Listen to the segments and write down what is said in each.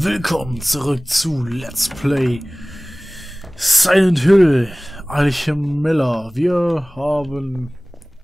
Willkommen zurück zu Let's Play Silent Hill Alchemilla. Wir haben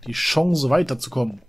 die Chance weiterzukommen.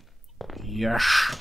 Yes.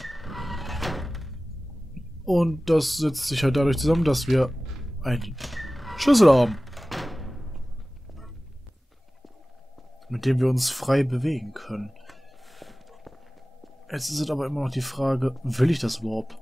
Und das setzt sich halt dadurch zusammen, dass wir einen Schlüssel haben. Mit dem wir uns frei bewegen können. Jetzt ist es aber immer noch die Frage, will ich das überhaupt?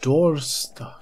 Door stuck.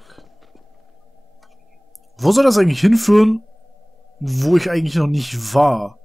Wo soll das eigentlich hinführen, wo ich eigentlich noch nicht war?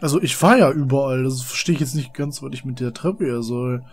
Also ich war ja überall, das verstehe ich jetzt nicht ganz, was ich mit der Treppe hier soll.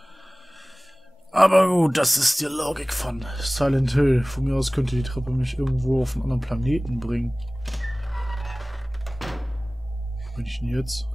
Aber gut, das ist die Logik von Silent Hill. Von mir aus könnte die Treppe mich irgendwo auf einen anderen Planeten bringen. Wo bin ich denn jetzt?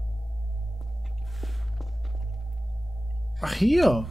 Ach, hier.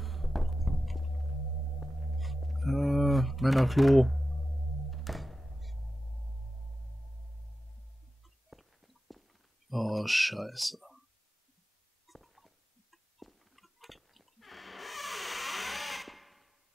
Äh, Männerklo. Oh, scheiße.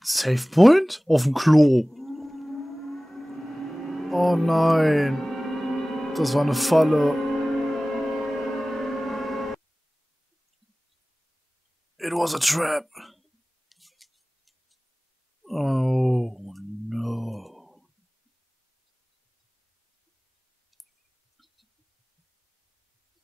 Safe Point? Auf dem Klo. Oh nein. Das war eine Falle. It was a trap. Oh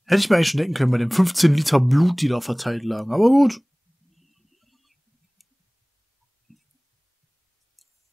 Hätte ich mir eigentlich schon denken können bei den 15 Liter Blut, die da verteilt lagen. Aber gut.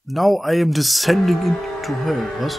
Now I am descending into hell. Was?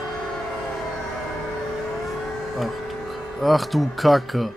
Ach du, ach du Kacke.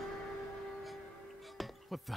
What the?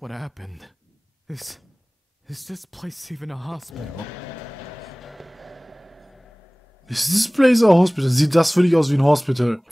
What happened? Is. Is this place even a hospital? Is this place a hospital? Sieht das für dich aus wie ein Hospital?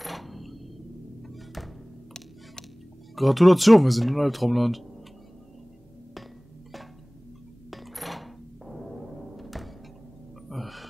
Gratulation, wir sind in Albtraumland.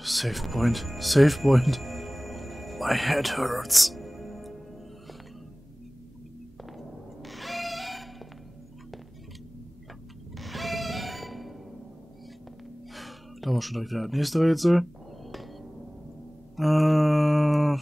Save point. Save point. My head hurts. Da war schon direkt wieder das nächste Rätsel. Äh,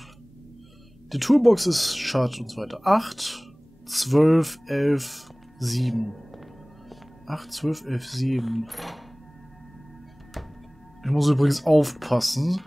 die Toolbox ist Chart und so weiter. 8, 12, 11, 7. 8, 12, 11, 7. Ich muss übrigens aufpassen.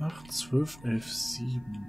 8, 12, 11, 7.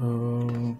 Äh...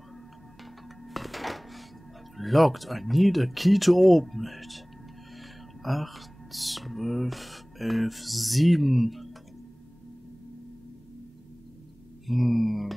Locked. I need a key to open it. 8, 12, 11, 7. Hm.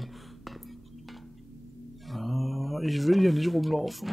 Ah, ich will hier nicht rumlaufen.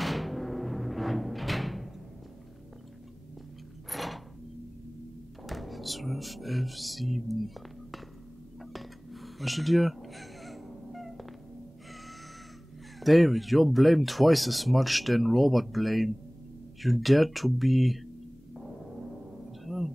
Zwölf, elf, sieben. Was steht hier? David, you're blamed twice as much than Robert blame. You dared to be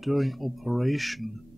during operation.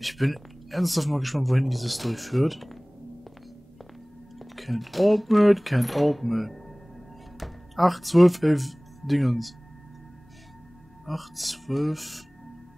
Ich bin ernsthaft mal gespannt, wohin diese Story führt. Can't open it, can't open it. 8, 12, 11 Dingens. 8, 12,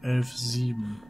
11, 7.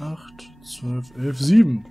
8, 12, 11, 7.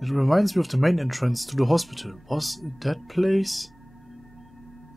It reminds me of the main entrance to the hospital. Was that place?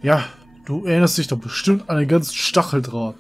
Ja, du erinnerst dich doch bestimmt an den ganzen Stacheldraht.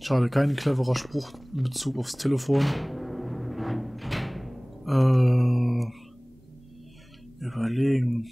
Schade, kein cleverer Spruch in Bezug aufs Telefon. Äh, überlegen.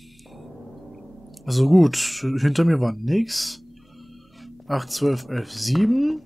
Also gut, hinter mir war nix. 8, 12, 11, 7.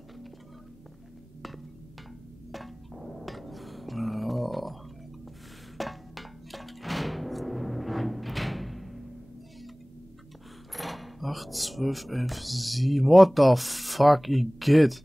12 11, 7. What the fuck, Igitt?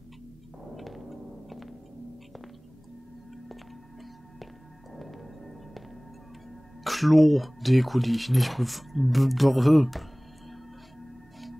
Klo-Deko, die ich nicht be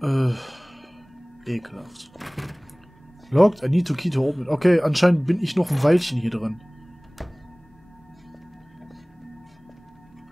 äh, ekelhaft. Locked, I need to key to open. Okay, anscheinend bin ich noch ein Weilchen hier drin.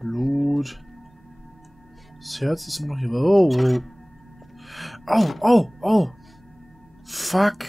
Blut. Das Herz ist immer noch hier. Oh, oh. Oh, oh. Fuck.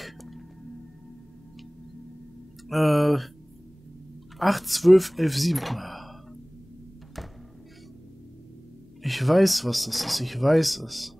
Äh. 8, 12, 11, 7. Ich weiß, was das ist. Ich weiß es.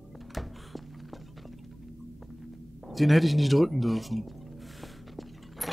Den hätte ich nicht drücken dürfen.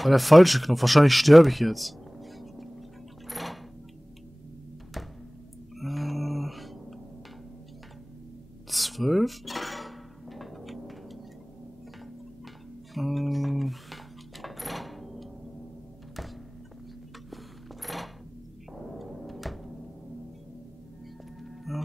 War der falsche Knopf. Wahrscheinlich sterbe ich jetzt.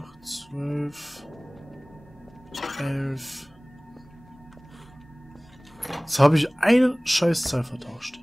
8, 12, 11. Jetzt habe ich eine Scheißzahl vertauscht.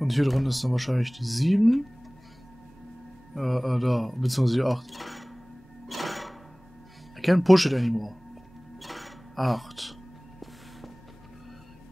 Und hier drin ist dann wahrscheinlich die 7. Äh, äh, da, beziehungsweise die 8. I can't push it anymore. 8.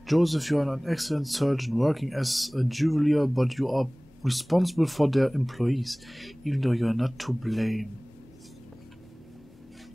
Joseph, you are an excellent surgeon working as a juveler, but you are responsible for their employees, even though you are not to blame.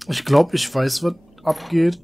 Ich glaube, ich weiß, was abgeht.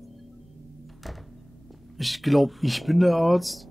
Ich glaube, ich bin der Arzt.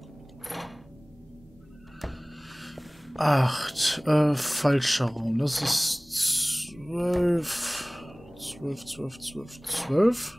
Acht. Äh, falscher Raum. Das ist zwölf. Zwölf, zwölf, zwölf, zwölf.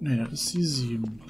Ne, das ist die sieben.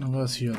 Dann war es hier.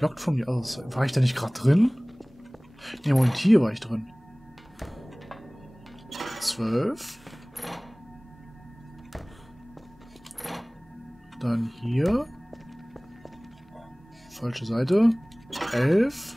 Lockt von mir aus. War ich da nicht gerade drin? Ne, und hier war ich drin zwölf. Dann hier. Falsche Seite. Elf.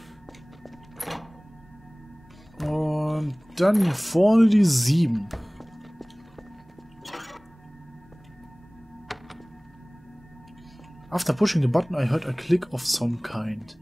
Und dann hier vorne die sieben. After pushing the button, I heard a click of some kind.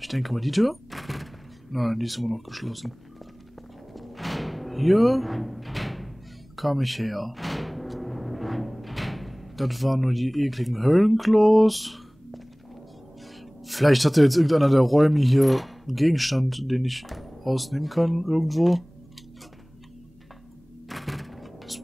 Ich denke mal die Tür. Nein, die ist immer noch geschlossen. Hier kam ich her. Das waren nur die ekligen Höllenklos. Vielleicht hatte jetzt irgendeiner der Räume hier einen Gegenstand, den ich rausnehmen kann irgendwo.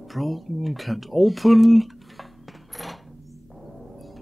Broken, can't open.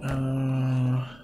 Äh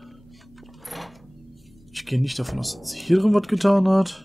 ich gehe nicht davon aus, dass hier drin was getan hat.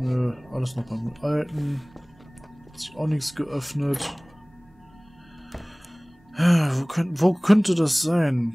Nö, alles noch beim Alten. Hat sich auch nichts geöffnet. Wo, könnt, wo könnte das sein?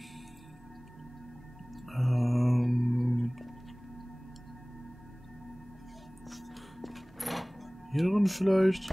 Hier drin vielleicht?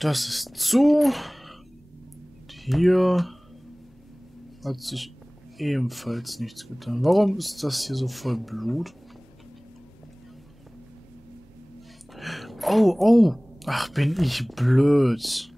Das ist zu. Hier hat sich ebenfalls nichts getan. Warum ist das hier so voll Blut? Oh, oh. Ach, bin ich blöd.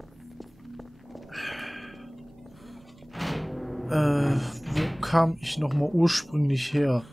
Wo kam ich nochmal ursprünglich her?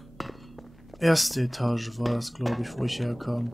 Erste Etage war das, glaube ich, wo ich herkam.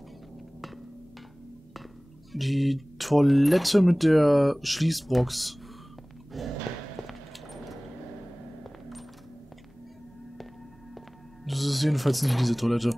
Die Toilette mit der Schließbox. Das ist jedenfalls nicht diese Toilette.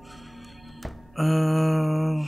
Äh,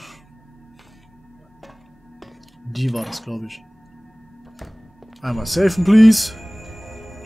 die war das, glaube ich. Einmal safen, please.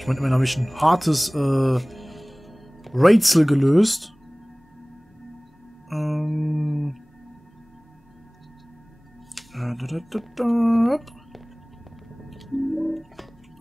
Ich meine, immerhin habe ich ein hartes äh, Rätsel gelöst. Ähm,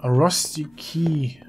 a rusty key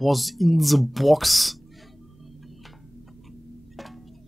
was in the box.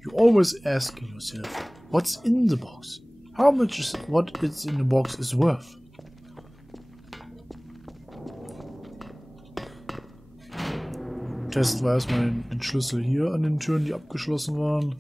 You always ask yourself, what's in the box? How much is what is in the box is worth? Test war erstmal den Schlüssel hier an den Türen, die abgeschlossen waren.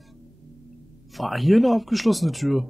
War hier eine abgeschlossene Tür?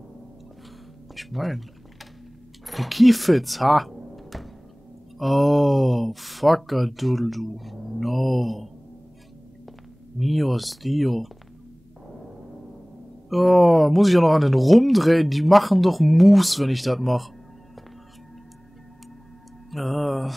Ich meine. The key fits, ha. Oh, fucker doodle do. No. Mios Dio. Oh, muss ich auch noch an den rumdrehen. Die machen doch Moves, wenn ich das mache. Ah.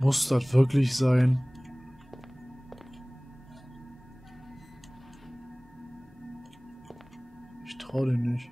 Muss das wirklich sein? Ich trau dem nicht.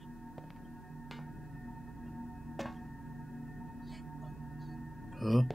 Hä?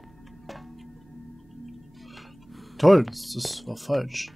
Toll, das, war falsch.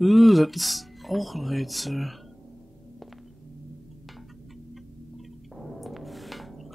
Uh, das ist auch ein Rätsel.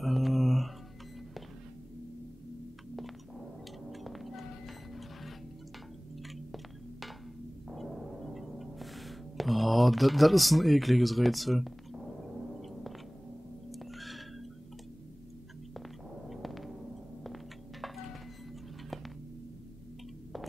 Äh. Oh, das, ist ein ekliges Rätsel.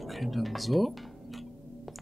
Okay, dann so.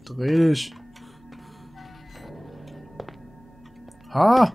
Dreh dich. Ha!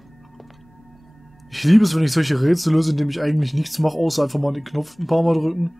Ich liebe es, wenn ich solche Rätsel löse, indem ich eigentlich nichts mache, außer einfach mal den Knopf ein paar Mal drücken.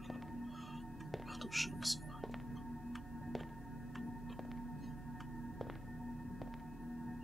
Ach du Scheiße.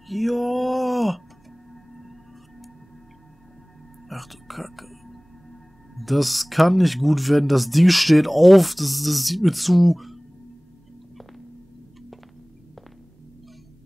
Ja. Ach du Kacke. Das kann nicht gut werden. Das Ding steht auf. Das, das sieht mir zu...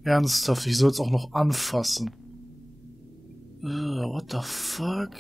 Ernsthaft, ich soll es auch noch anfassen. Uh, what the fuck?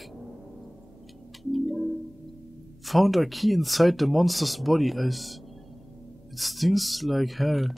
Found a key inside the monster's body. As it stings like hell.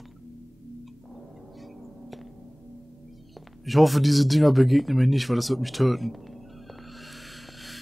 Ich hoffe, diese Dinger begegnen mir nicht, weil das wird mich töten.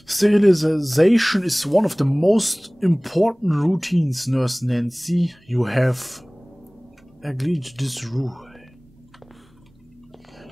Sterilization is one of the most important routines, Nurse Nancy. You have agreed this rule.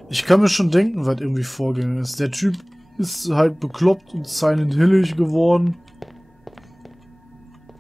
Ich kann mir schon denken, was irgendwie vorgegangen ist. Der Typ ist halt bekloppt und Silent Hillig geworden.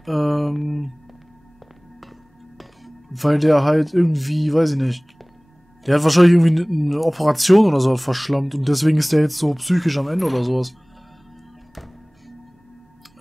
Ähm, weil der halt irgendwie, weiß ich nicht, der hat wahrscheinlich irgendwie eine Operation oder so verschlammt und deswegen ist der jetzt so psychisch am Ende oder sowas.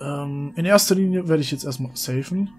Ähm, in erster Linie werde ich jetzt erstmal safen.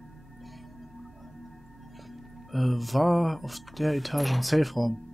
Äh, war auf der Etage ein Safe-Raum.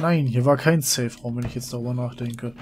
Nein, hier war kein Safe-Raum, wenn ich jetzt darüber nachdenke.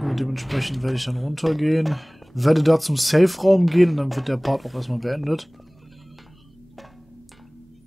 Und dementsprechend werde ich dann runtergehen. Werde da zum Safe-Raum gehen und dann wird der Part auch erstmal beendet.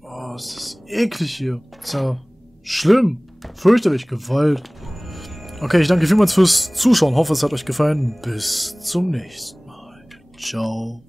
Oh, ist das eklig hier. Ist ja schlimm. Fürchterlich. Gewalt. Okay, ich danke vielmals fürs Zuschauen. Hoffe, es hat euch gefallen. Bis zum nächsten Mal. Ciao.